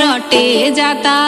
রটে যাতা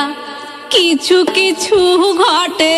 কিছু কিছু ঘটে।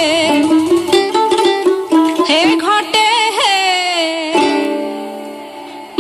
হে ঘটে হে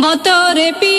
বতরে পি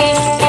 Thank you.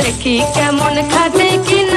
দেখি কেমন খাতে কিনা।